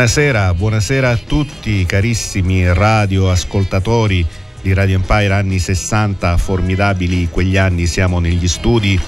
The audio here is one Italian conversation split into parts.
Buonasera, buonasera a tutti carissimi radioascoltatori di Radio Empire anni 60, formidabili quegli anni, siamo negli studi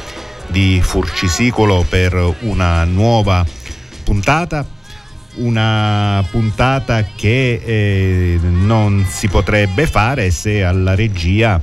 di Furcisicolo per una nuova puntata, una puntata che eh, non si potrebbe fare se alla regia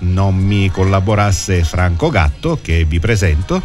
non mi collaborasse Franco Gatto che vi presento.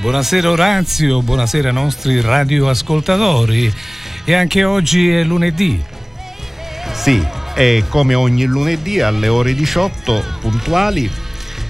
Buonasera Orazio, buonasera ai nostri radioascoltatori e anche oggi è lunedì. Sì, e come ogni lunedì alle ore 18 puntuali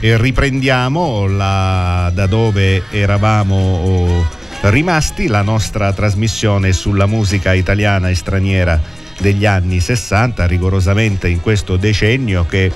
riprendiamo la, da dove eravamo oh, rimasti la nostra trasmissione sulla musica italiana e straniera degli anni 60, rigorosamente in questo decennio che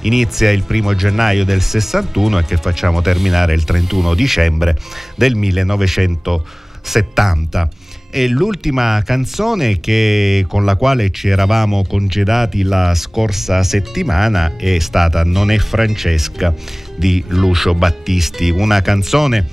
inizia il primo gennaio del 61 e che facciamo terminare il 31 dicembre del 1970 è l'ultima canzone che, con la quale ci eravamo congedati la scorsa settimana è stata Non è Francesca di Lucio Battisti, una canzone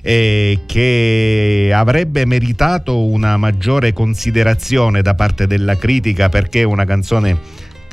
eh, che avrebbe meritato una maggiore considerazione da parte della critica perché è una canzone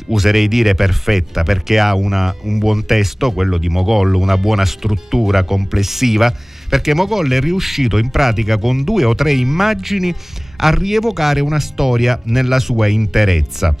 userei dire perfetta perché ha una, un buon testo, quello di Mogol, una buona struttura complessiva perché Mogol è riuscito in pratica con due o tre immagini a rievocare una storia nella sua interezza.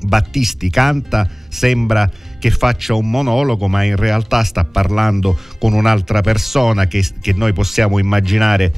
Battisti canta, sembra che faccia un monologo, ma in realtà sta parlando con un'altra persona che, che noi possiamo immaginare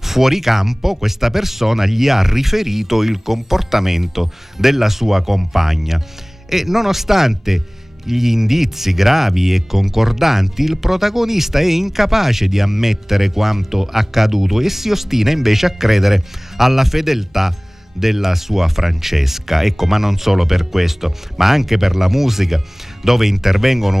fuori campo. Questa persona gli ha riferito il comportamento della sua compagna. E nonostante gli indizi gravi e concordanti, il protagonista è incapace di ammettere quanto accaduto e si ostina invece a credere alla fedeltà della sua Francesca. Ecco, ma non solo per questo, ma anche per la musica, dove intervengono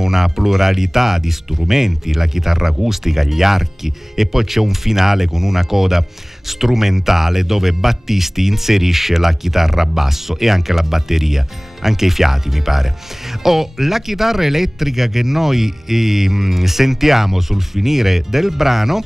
una pluralità di strumenti, la chitarra acustica, gli archi e poi c'è un finale con una coda strumentale dove Battisti inserisce la chitarra basso e anche la batteria, anche i fiati mi pare. O la chitarra elettrica che noi eh, sentiamo sul finire del brano,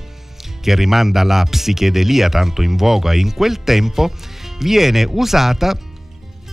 che rimanda alla psichedelia tanto in voga in quel tempo, viene usata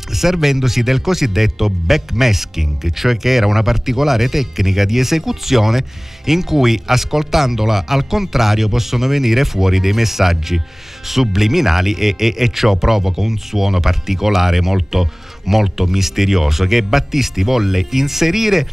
servendosi del cosiddetto backmasking, cioè che era una particolare tecnica di esecuzione in cui ascoltandola al contrario possono venire fuori dei messaggi subliminali e, e, e ciò provoca un suono particolare molto, molto misterioso che Battisti volle inserire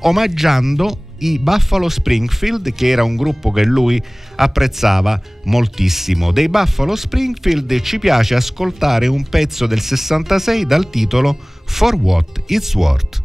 omaggiando i Buffalo Springfield, che era un gruppo che lui apprezzava moltissimo. Dei Buffalo Springfield ci piace ascoltare un pezzo del 66 dal titolo For What It's Worth.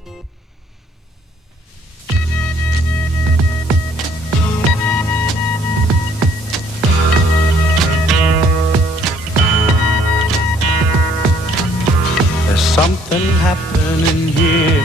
There's something happening here.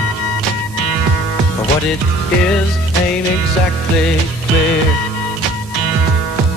But what it is ain't exactly clear.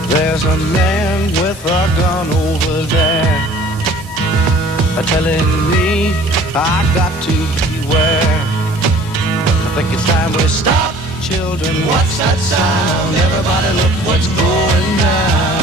There's a man with a gun over there telling me I got to beware. I think it's time we stop, children. What's that sound? Everybody look what's going down.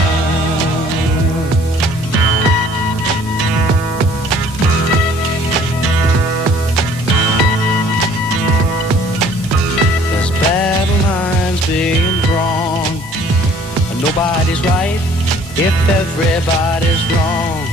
Drawn. And nobody's right if everybody's wrong.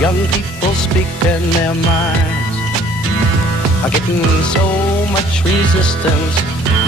Young people speak in their minds are getting so much resistance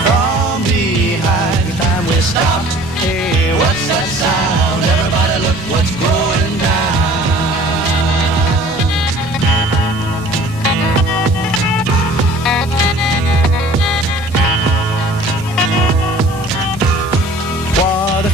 from behind. Time we stop. Hey, what's that sound? Everybody look what's going down.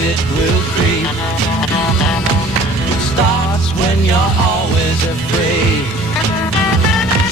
down. street. It starts when you're always afraid.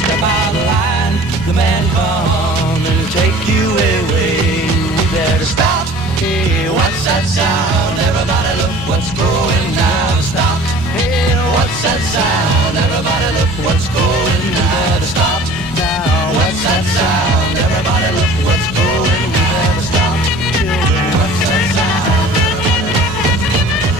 Step out of line, the man come and take you away. You better stop. Hey, what's that sound?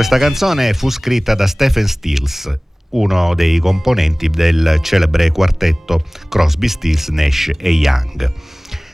Questa canzone fu scritta da Stephen Stills, uno dei componenti del celebre quartetto Crosby, Stills, Nash e Young.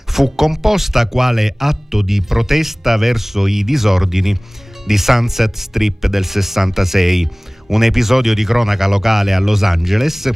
Fu composta quale atto di protesta verso i disordini di Sunset Strip del 66, un episodio di cronaca locale a Los Angeles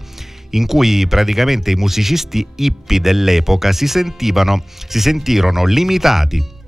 in cui praticamente i musicisti hippie dell'epoca si, sentivano, si sentirono limitati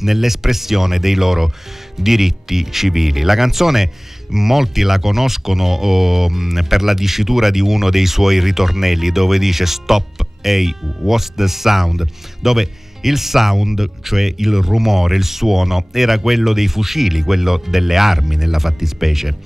nell'espressione dei loro diritti civili. La canzone molti la conoscono oh, per la dicitura di uno dei suoi ritornelli dove dice stop, hey, what's the sound? dove il sound, cioè il rumore, il suono, era quello dei fucili, quello delle armi nella fattispecie.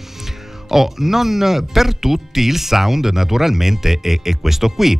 Oh, non per tutti il sound naturalmente è, è questo qui.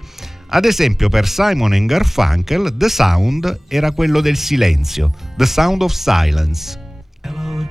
Ad esempio per Simon Garfunkel The Sound era quello del silenzio, The Sound of Silence.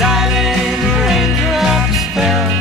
silent raindrops, fell.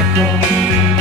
Echoing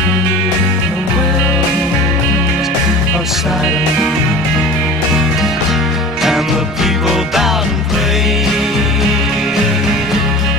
the wells of silence and the people bowed and prayed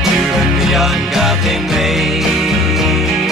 to the neon god they made.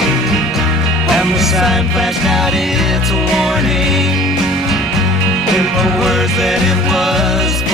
And the sign flashed out its warning in the words that it was.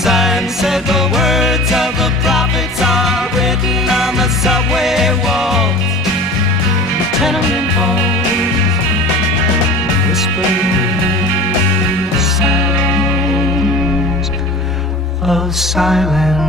Sign said the words of the prophets are written on the subway walls, the tenement halls, whispering sounds of silence.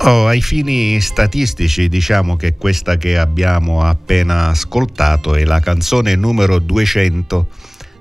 Oh, ai fini statistici diciamo che questa che abbiamo appena ascoltato è la canzone numero 200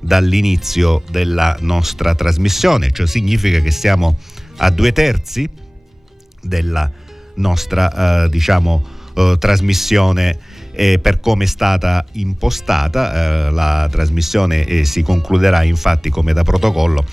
dall'inizio della nostra trasmissione, cioè significa che siamo a due terzi della nostra eh, diciamo eh, trasmissione eh, per come è stata impostata. Eh, la trasmissione eh, si concluderà infatti come da protocollo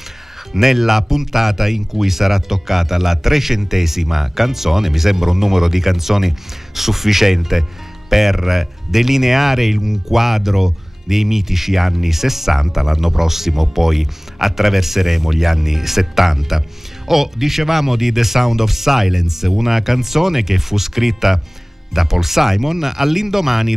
nella puntata in cui sarà toccata la trecentesima canzone. Mi sembra un numero di canzoni sufficiente per delineare un quadro dei mitici anni 60, l'anno prossimo poi attraverseremo gli anni 70. O oh, dicevamo di The Sound of Silence, una canzone che fu scritta da Paul Simon all'indomani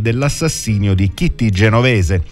dell'assassinio di Kitty Genovese,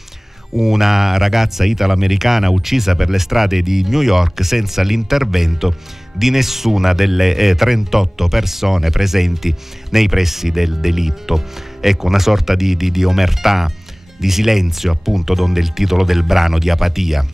una ragazza italo-americana uccisa per le strade di New York senza l'intervento di nessuna delle eh, 38 persone presenti nei pressi del delitto. Ecco, una sorta di, di, di omertà di silenzio, appunto, donde il titolo del brano di apatia.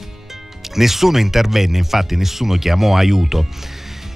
Nessuno intervenne, infatti nessuno chiamò aiuto.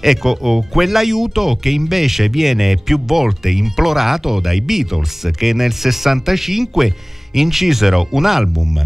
Ecco, oh, quell'aiuto che invece viene più volte implorato dai Beatles, che nel 65 incisero un album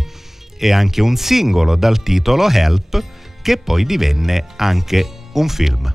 e anche un singolo dal titolo Help, che poi divenne anche un film.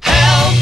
Help,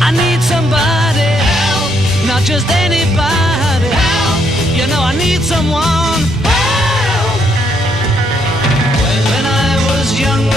I need somebody, help, not just anybody, help, you know I need someone.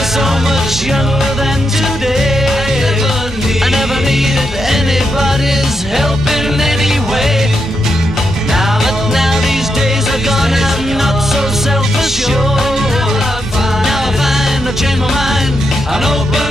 So much younger than today. I never, need, I never needed anybody's help in any way. Now, but now these days are gone, I'm not so self-assured. Now I find I've changed my mind and open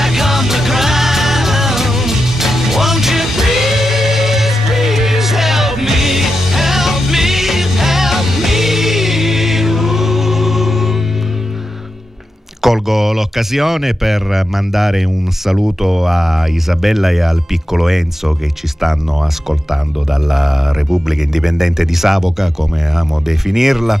Colgo l'occasione per mandare un saluto a Isabella e al piccolo Enzo che ci stanno ascoltando dalla Repubblica Indipendente di Savoca, come amo definirla.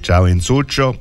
Ciao Enzuccio.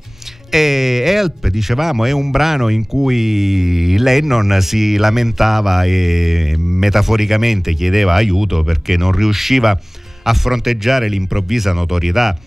E Help, dicevamo, è un brano in cui Lennon si lamentava e metaforicamente chiedeva aiuto perché non riusciva a fronteggiare l'improvvisa notorietà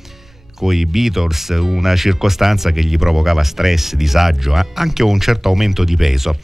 con i Beatles una circostanza che gli provocava stress, disagio, anche un certo aumento di peso.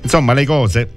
Insomma, le cose,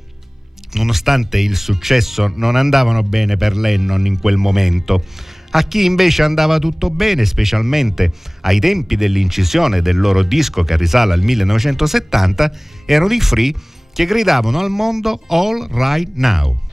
nonostante il successo, non andavano bene per Lennon in quel momento. A chi invece andava tutto bene, specialmente ai tempi dell'incisione del loro disco che risale al 1970, erano i Free che gridavano al mondo All Right Now.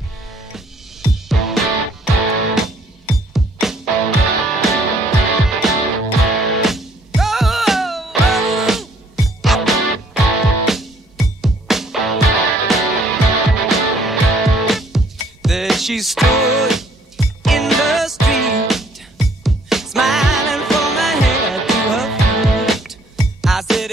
stay still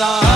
song.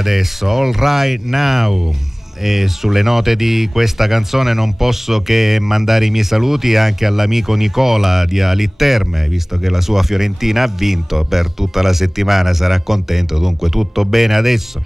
Adesso, all right now. E sulle note di questa canzone non posso che mandare i miei saluti anche all'amico Nicola di Alitterme, visto che la sua Fiorentina ha vinto per tutta la settimana, sarà contento, dunque tutto bene adesso.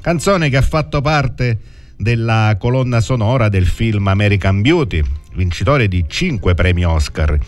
Canzone che ha fatto parte della colonna sonora del film American Beauty, vincitore di 5 premi Oscar.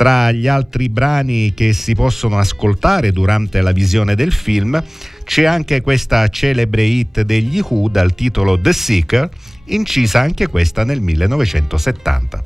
Tra gli altri brani che si possono ascoltare durante la visione del film c'è anche questa celebre hit degli Who dal titolo The Seeker, incisa anche questa nel 1970.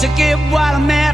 to give what a man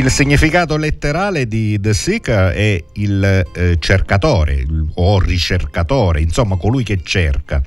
Il significato letterale di The Seeker è il eh, cercatore o ricercatore, insomma colui che cerca.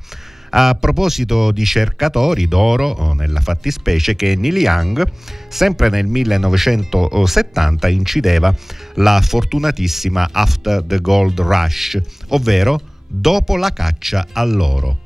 A proposito di cercatori d'oro, nella fattispecie, che Neil Young, sempre nel 1970, incideva la fortunatissima After the Gold Rush, ovvero dopo la caccia all'oro.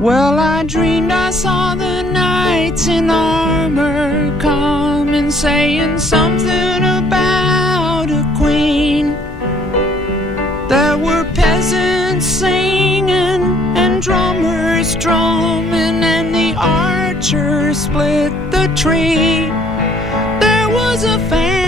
Well, I dreamed I saw the knights in armor coming, saying something about a queen. There were peasants singing and drummers drumming, and the archers split the tree. There was a fanfare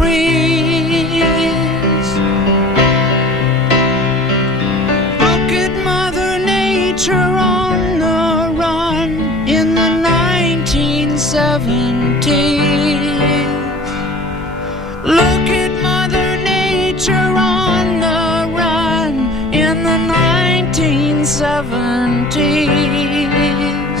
1970s.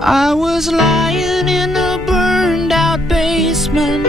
I was lying in a burned out basement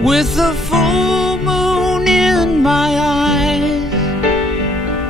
with the full moon in my eyes.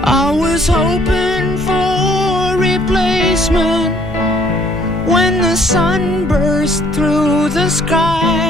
I was hoping for replacement when the sun burst through the sky.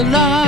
alive.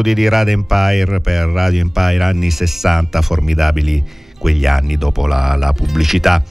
Studi di Radio Empire per Radio Empire anni 60, formidabili quegli anni dopo la, la pubblicità.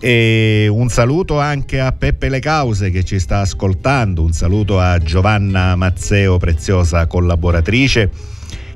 E un saluto anche a Peppe Le Cause che ci sta ascoltando, un saluto a Giovanna Mazzeo, preziosa collaboratrice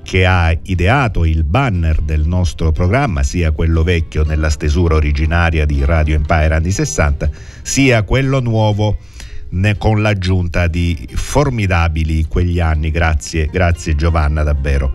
che ha ideato il banner del nostro programma, sia quello vecchio nella stesura originaria di Radio Empire anni 60, sia quello nuovo con l'aggiunta di formidabili quegli anni. Grazie, grazie Giovanna davvero.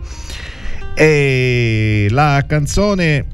E la canzone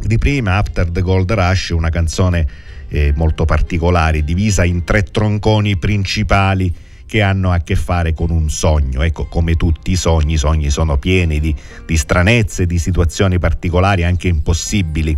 di prima, After the Gold Rush, una canzone eh, molto particolare, divisa in tre tronconi principali che hanno a che fare con un sogno. Ecco, come tutti i sogni, i sogni sono pieni di, di stranezze, di situazioni particolari, anche impossibili.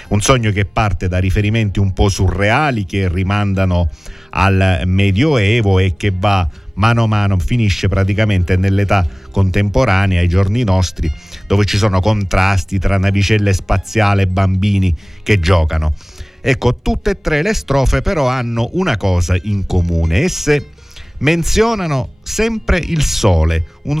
Un sogno che parte da riferimenti un po' surreali che rimandano al Medioevo e che va mano a mano, finisce praticamente nell'età contemporanea, ai giorni nostri, dove ci sono contrasti tra navicelle spaziali e bambini che giocano. Ecco, tutte e tre le strofe però hanno una cosa in comune, esse menzionano sempre il sole, un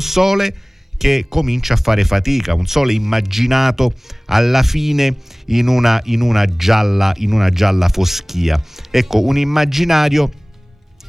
sole che comincia a fare fatica, un sole immaginato alla fine in una, in una, gialla, in una gialla foschia. Ecco, un immaginario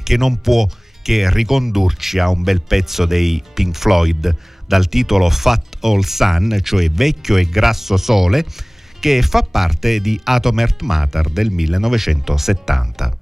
che non può che ricondurci a un bel pezzo dei Pink Floyd dal titolo Fat All Sun, cioè Vecchio e Grasso Sole, che fa parte di Atom Earth Matter del 1970.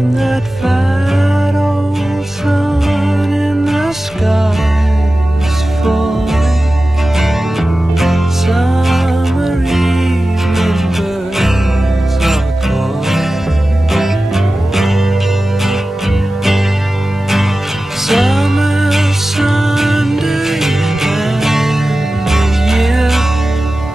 That fat old sun in the sky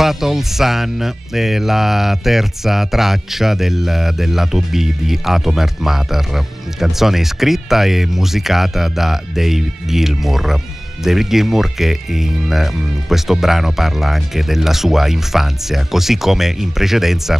Fatal Sun è la terza traccia del, del lato B di Atom Earth Matter, canzone scritta e musicata da Dave Gilmour. David Gilmour che in um, questo brano parla anche della sua infanzia, così come in precedenza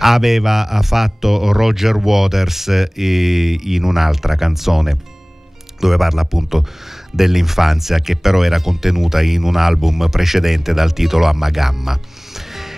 aveva fatto Roger Waters eh, in un'altra canzone dove parla appunto dell'infanzia che però era contenuta in un album precedente dal titolo Ammagamma.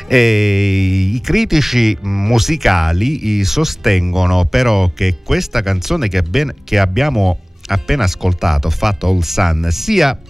E I critici musicali sostengono però che questa canzone che, ben, che abbiamo appena ascoltato, Fat All Sun, sia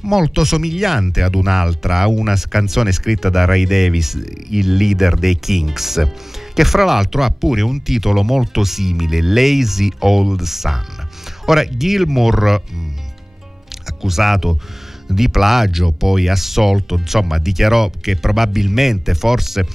molto somigliante ad un'altra, a una canzone scritta da Ray Davis, il leader dei Kings, che fra l'altro ha pure un titolo molto simile, Lazy Old Sun. Ora, Gilmour accusato di plagio, poi assolto, insomma dichiarò che probabilmente forse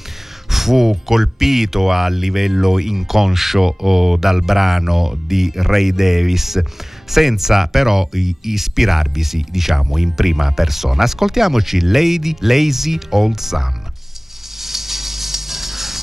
fu colpito a livello inconscio oh, dal brano di Ray Davis senza però ispirarvisi diciamo in prima persona. Ascoltiamoci Lady Lazy Old Sun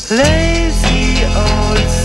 Lazy Old Sun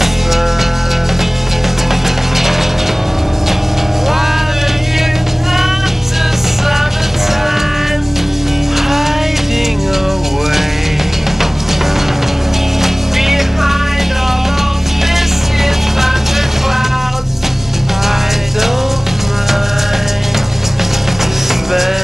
bed.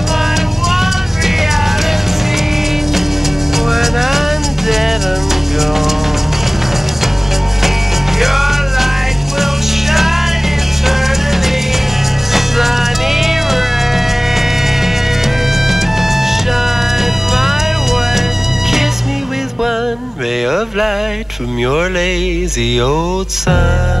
Lazy old sun.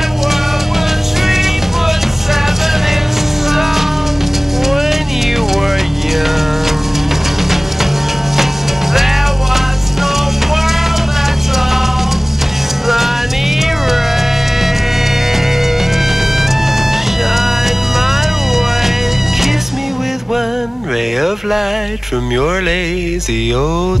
Lazy old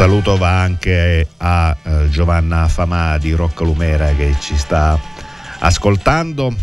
saluto va anche a eh, Giovanna Famà di Rocca Lumera che ci sta ascoltando,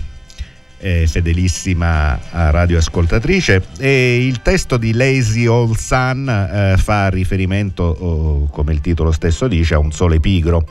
eh, fedelissima radioascoltatrice. E il testo di Lazy Old Sun eh, fa riferimento, oh, come il titolo stesso dice, a un sole pigro,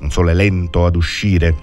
un sole lento ad uscire,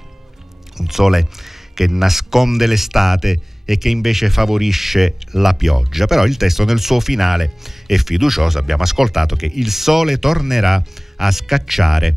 un sole che nasconde l'estate e che invece favorisce la pioggia. Però il testo nel suo finale è fiducioso, abbiamo ascoltato che il sole tornerà a scacciare,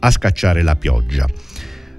a scacciare la pioggia.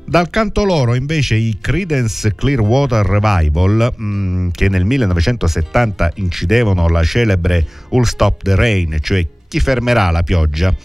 Dal canto loro invece i Credence Clearwater Revival, mm, che nel 1970 incidevano la celebre All Stop the Rain, cioè chi fermerà la pioggia,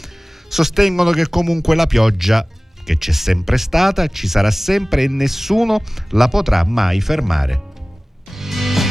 sostengono che comunque la pioggia che c'è sempre stata, ci sarà sempre e nessuno la potrà mai fermare. Nel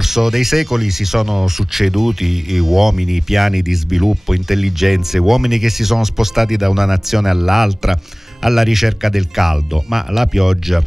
corso dei secoli si sono succeduti uomini, piani di sviluppo, intelligenze, uomini che si sono spostati da una nazione all'altra alla ricerca del caldo, ma la pioggia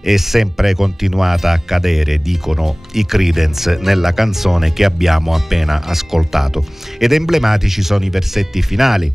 è sempre continuata a cadere, dicono i Credence nella canzone che abbiamo appena ascoltato. Ed emblematici sono i versetti finali.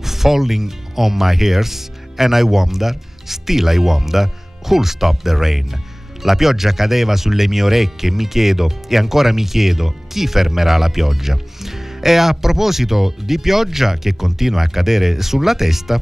Falling on my ears and I wonder, still I wonder, who'll stop the rain. La pioggia cadeva sulle mie orecchie mi chiedo, e ancora mi chiedo, chi fermerà la pioggia? E a proposito di pioggia che continua a cadere sulla testa,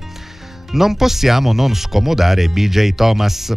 non possiamo non scomodare BJ Thomas,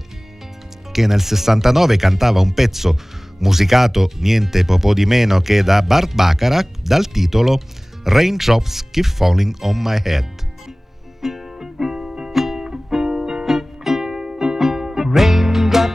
che nel 69 cantava un pezzo musicato niente po' di meno che da Bart Bacharach dal titolo Raindrops Keep Falling on My Head.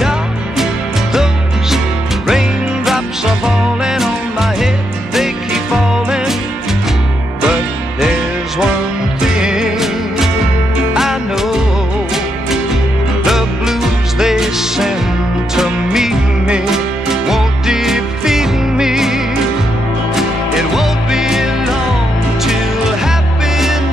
job.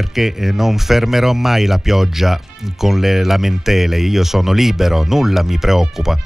Perché eh, non fermerò mai la pioggia con le lamentele, io sono libero, nulla mi preoccupa.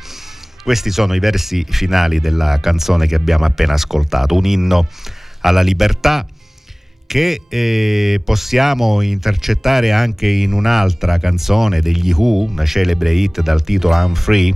Questi sono i versi finali della canzone che abbiamo appena ascoltato, un inno alla libertà che eh, possiamo intercettare anche in un'altra canzone degli Who, una celebre hit dal titolo I'm Free,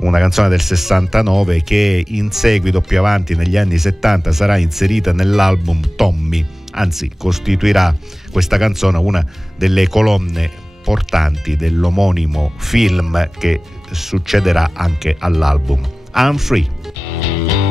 una canzone del 69 che in seguito più avanti negli anni 70 sarà inserita nell'album Tommy, anzi costituirà questa canzone una delle colonne portanti dell'omonimo film che succederà anche all'album. I'm Free.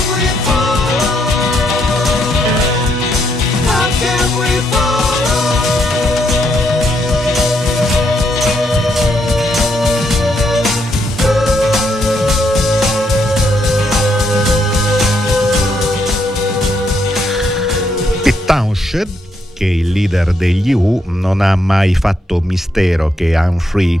Degli U, non ha mai fatto mistero che I'm Free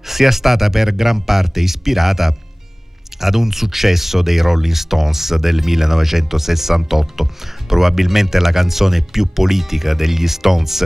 sia stata per gran parte ispirata ad un successo dei Rolling Stones del 1968, probabilmente la canzone più politica degli Stones,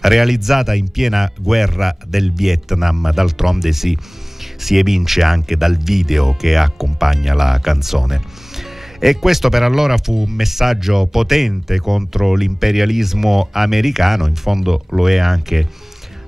realizzata in piena guerra del Vietnam, d'altronde si, si evince anche dal video che accompagna la canzone. E questo per allora fu un messaggio potente contro l'imperialismo americano, in fondo lo è anche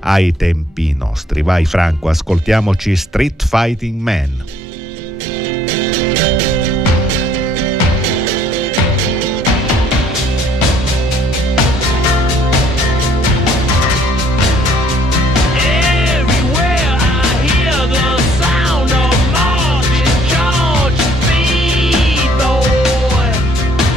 ai tempi nostri. Vai Franco, ascoltiamoci Street Fighting Man.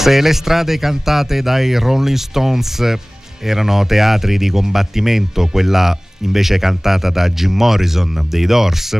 Se le strade cantate dai Rolling Stones erano teatri di combattimento, quella invece cantata da Jim Morrison dei Doors.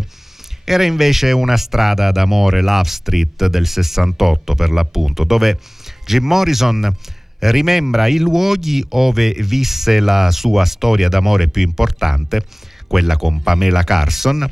Era invece una strada d'amore Love Street del 68 per l'appunto, dove Jim Morrison rimembra i luoghi dove visse la sua storia d'amore più importante, quella con Pamela Carson,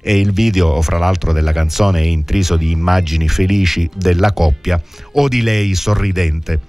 e il video, fra l'altro, della canzone è intriso di immagini felici della coppia o di lei sorridente.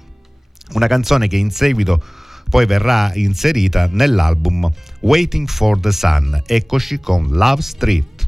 Una canzone che in seguito poi verrà inserita nell'album Waiting for the Sun. Eccoci con Love Street.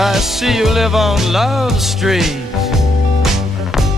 I see you live on Love Street.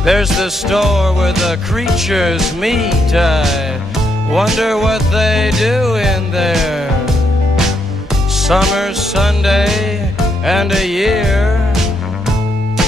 There's the store where the creatures meet. I wonder what they do in there. Summer, Sunday, and a year.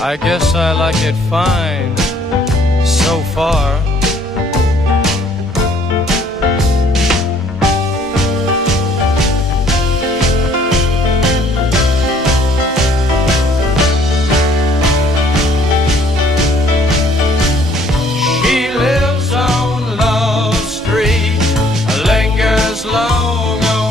I guess I like it fine so far.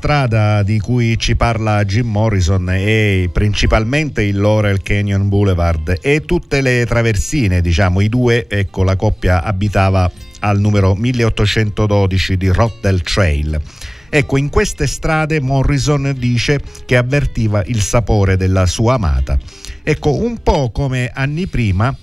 Strada di cui ci parla Jim Morrison è principalmente il Laurel Canyon Boulevard e tutte le traversine, diciamo, i due, ecco, la coppia abitava al numero 1812 di Rotterdam Trail. Ecco, in queste strade Morrison dice che avvertiva il sapore della sua amata. Ecco, un po' come anni prima,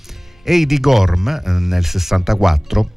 Heidi Gorm eh, nel 64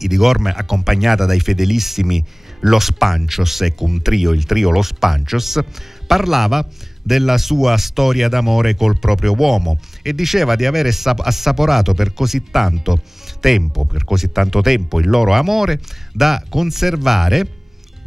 Idi Gorm accompagnata dai fedelissimi Los Panchos, ecco un trio, il trio Los Panchos, parlava della sua storia d'amore col proprio uomo e diceva di aver assap- assaporato per così tanto tempo, per così tanto tempo il loro amore da conservare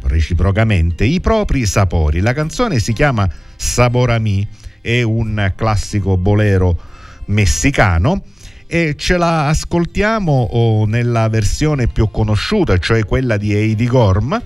reciprocamente i propri sapori. La canzone si chiama Saborami, è un classico bolero messicano e ce la ascoltiamo nella versione più conosciuta, cioè quella di Heidi Gorm,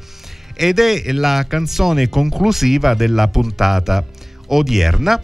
ed è la canzone conclusiva della puntata odierna.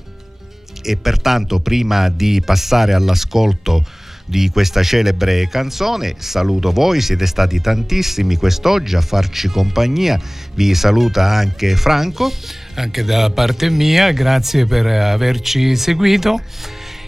E pertanto prima di passare all'ascolto di questa celebre canzone saluto voi, siete stati tantissimi quest'oggi a farci compagnia, vi saluta anche Franco. Anche da parte mia, grazie per averci seguito.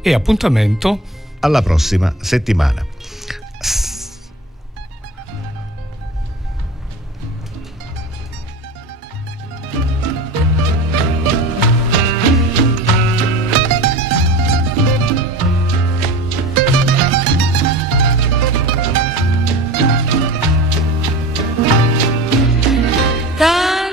E appuntamento alla prossima settimana.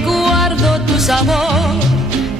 guardo tu sabor,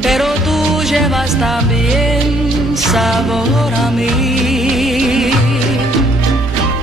pero tú llevas también sabor a mí.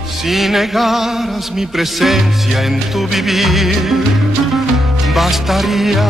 Si negaras mi presencia en tu vivir, bastaría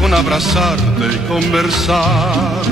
con abrazarte y conversar.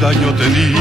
Daño te di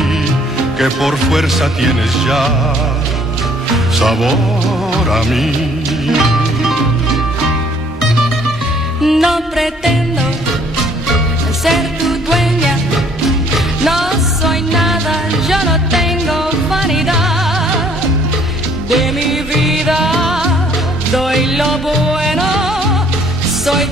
que por fuerza tienes ya sabor a mí.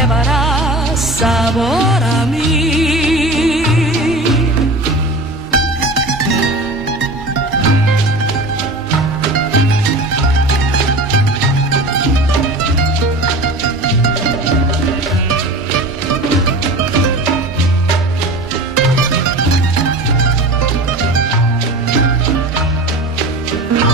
llevará sabor a mí.